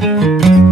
Música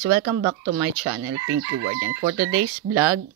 kakitis, welcome back to my channel, Pinky Word. Yan. For today's vlog,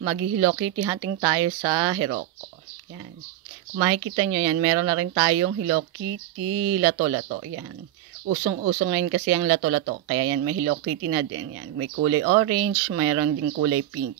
mag-Hello Kitty hunting tayo sa Hiroko. Yan. Kung makikita nyo yan, meron na rin tayong Hello Kitty lato-lato. Yan. Usong-usong ngayon kasi ang lato-lato. Kaya yan, may Hello Kitty na din. Yan. May kulay orange, mayroon din kulay pink.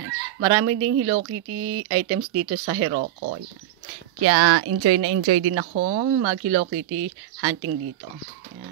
Yan. Marami ding Hello Kitty items dito sa Hiroko. Yan. Kaya enjoy na enjoy din akong mag Hello Kitty hunting dito. Yan.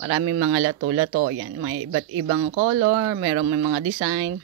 Maraming mga lato-lato. Yan. May iba't ibang color. Merong may mga design.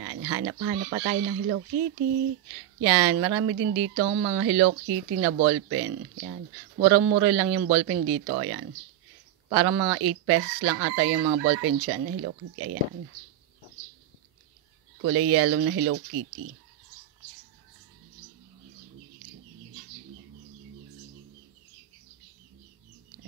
Yan. Hanap-hanap pa tayo ng Hello Kitty. Yan. Marami din dito mga Hello Kitty na ballpen. Yan. Murang-mura lang yung ballpen dito. Yan. Parang mga 8 pesos lang ata yung mga ballpen dyan na Hello Kitty. Ayan. Kulay yellow na Hello Kitty.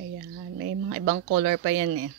Ayan, may mga ibang color pa yan eh.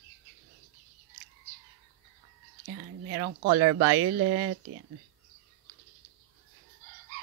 Yan, merong color violet, yan.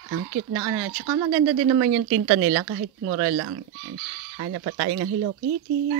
Ang cute na ano, tsaka maganda din naman yung tinta nila kahit mura lang. Yan. Hanap pa tayo ng Hello Kitty.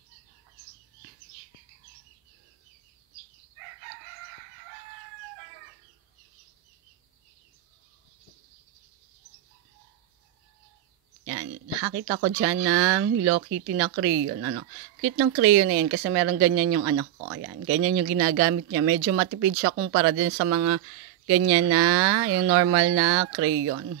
Yan, nakakita ko dyan ng Hello Kitty na crayon. Ano, cute ng crayon na yan kasi meron ganyan yung anak ko. Yan, ganyan yung ginagamit niya. Medyo matipid siya kumpara din sa mga ganyan na, yung normal na crayon.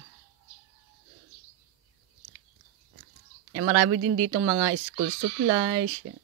Yan, marami din ditong mga school supplies. Yan.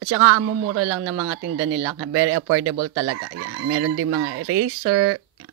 At saka amumura lang ng mga tinda nila. Very affordable talaga. Yan. Meron din mga eraser. Yan.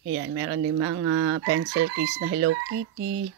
Ayan, meron din mga pencil case na Hello Kitty.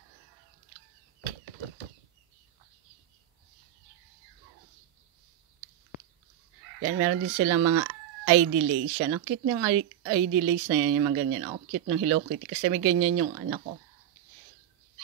Yan, meron din silang mga ID lace. Yan, ang cute ng ID lace na yan, yung mga ganyan. Ang cute ng Hello Kitty kasi may ganyan yung anak ko.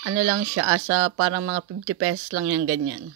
Ano lang siya, asa parang mga 50 pesos lang yan ganyan.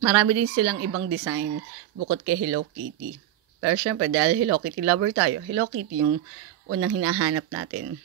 Marami din silang ibang design bukod kay Hello Kitty. Pero syempre, dahil Hello Kitty lover tayo, Hello Kitty yung unang hinahanap natin.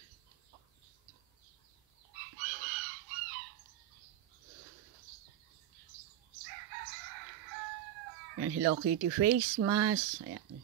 Yan, Hello Kitty face mask. Ayan.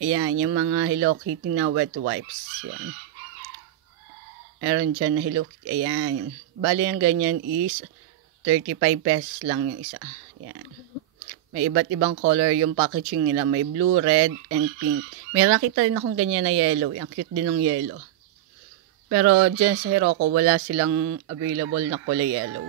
Ayan, yung mga Hello Kitty na wet wipes. Yan. Meron dyan na Hello. Ayan. Bali ang ganyan is 35 pesos lang yung isa. Ayan. May iba't ibang color yung packaging nila. May blue, red, and pink. May nakita rin akong ganyan na yellow. Ang cute din ng yellow. Pero dyan sa Hiroko, wala silang available na kulay yellow.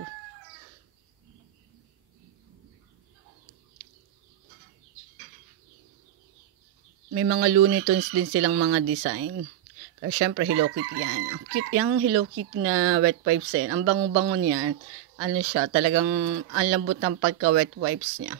May mga Looney din silang mga design. Pero syempre, Hello Kitty yan. Ang cute yung Hello Kitty na wet wipes yan. Ang bango-bango niyan. Ano siya, talagang ang lambot ng pagka-wet wipes niya.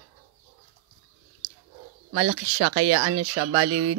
Malaki siya, kaya ano siya, bali,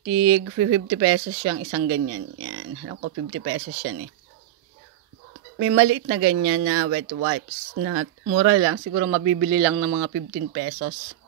tig 50 pesos siyang isang ganyan. Yan. Alam ko, 50 pesos yan eh. May maliit na ganyan na wet wipes na mura lang. Siguro mabibili lang ng mga 15 pesos.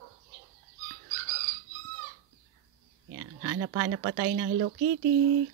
Yan. Hanap-hanap pa tayo ng Hello Kitty.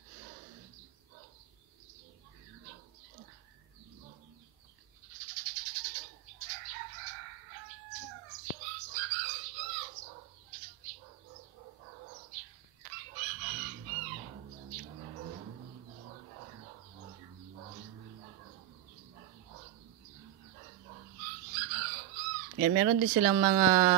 Yan, meron din silang mga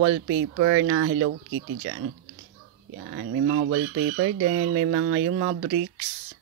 wallpaper na Hello Kitty dyan. May mga wallpaper din, may mga yung mga bricks.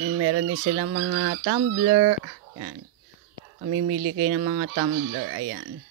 Yan, meron din silang mga tumbler. Yan. Mamimili kayo ng mga tumbler. Ayan.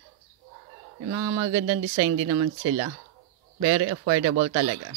May mga magandang design din naman sila. Very affordable talaga.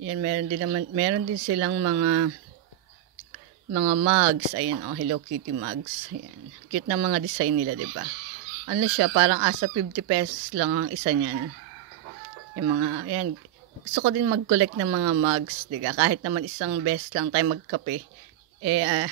Yan, meron din naman, meron din silang mga mga mugs. Ayan, oh, Hello Kitty mugs. Ayan. Cute na mga design nila, 'di ba? Ano siya, parang asa 50 pesos lang ang isa niyan. Yung mga, ayan, gusto ko din mag-collect ng mga mugs, 'di ba? Kahit naman isang best lang tayo magkape. Eh, ah,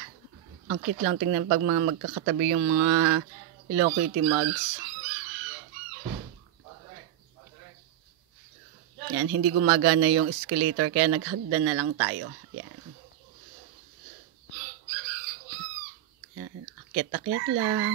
ang cute lang tingnan pag mga magkakatabi yung mga Hello Kitty mugs. Yan, hindi gumagana yung escalator kaya naghagdan na lang tayo. Yan. Yan, akyat-akyat lang.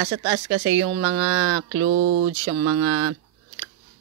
Asa taas kasi yung mga clothes, yung mga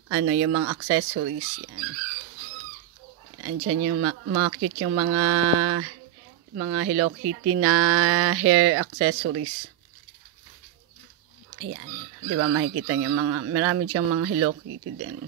ano, yung mga accessories yan. Andyan yung ma- mga cute yung mga mga Hello Kitty na hair accessories. Ayan. Di ba makikita niyo mga, marami diyang mga Hello Kitty din.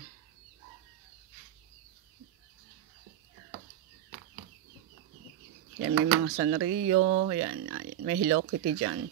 Yan, may mga Sanrio. Yan, ayan, may Hello Kitty dyan.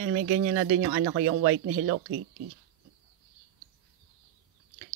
Yan, may ganyan na din yung anak ko, yung white na Hello Kitty.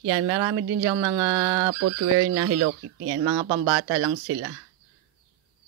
Yan, marami din diyang mga footwear na Hello Kitty. Yan, mga pambata lang sila.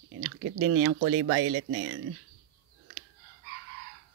Yan, ang cute din niyang kulay violet na yan.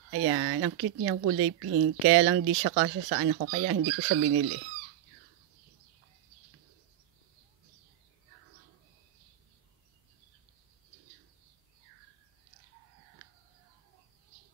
Ayan, ang cute niyang kulay pink. Kaya lang di siya kasya sa anak ko, kaya hindi ko siya binili.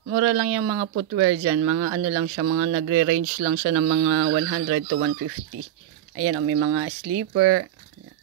Mura lang yung mga footwear dyan. Mga ano lang siya, mga nagre-range lang siya ng mga 100 to 150. Ayan o, may mga sleeper. Ayan.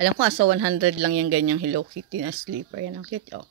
Alam ko, asa 100 lang yung ganyang Hello Kitty na sleeper. Yan ang cute o.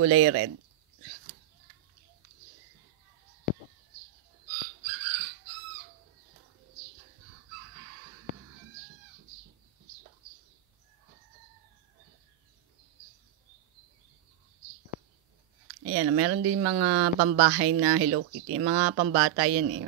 Kulay red. Ayan, meron din mga pambahay na Hello Kitty. Mga pambata yan eh.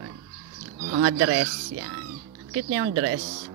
Mga dress, yan. Cute na yung dress.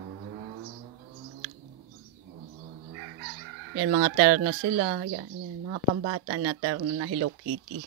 Yan, mga terno sila. Yan, yan. Mga pambata na terno na Hello Kitty.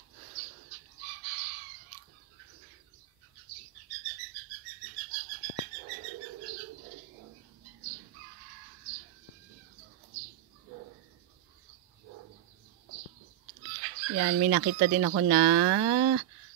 Yan, may nakita din ako na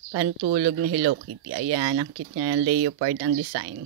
pantulog na Hello Kitty. Ayan, ang cute niya, leopard ang design.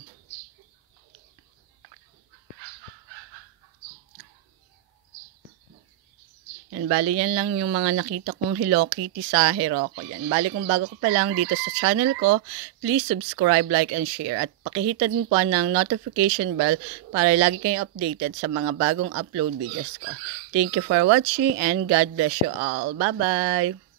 Yan, bali yan lang yung mga nakita kong Hello Kitty sa Heroku. Yan, bali kung bago ko pa lang dito sa channel ko, please subscribe, like, and share. At pakihita din po ng notification bell para lagi kayong updated sa mga bagong upload videos ko. Thank you for watching and God bless you all. Bye-bye!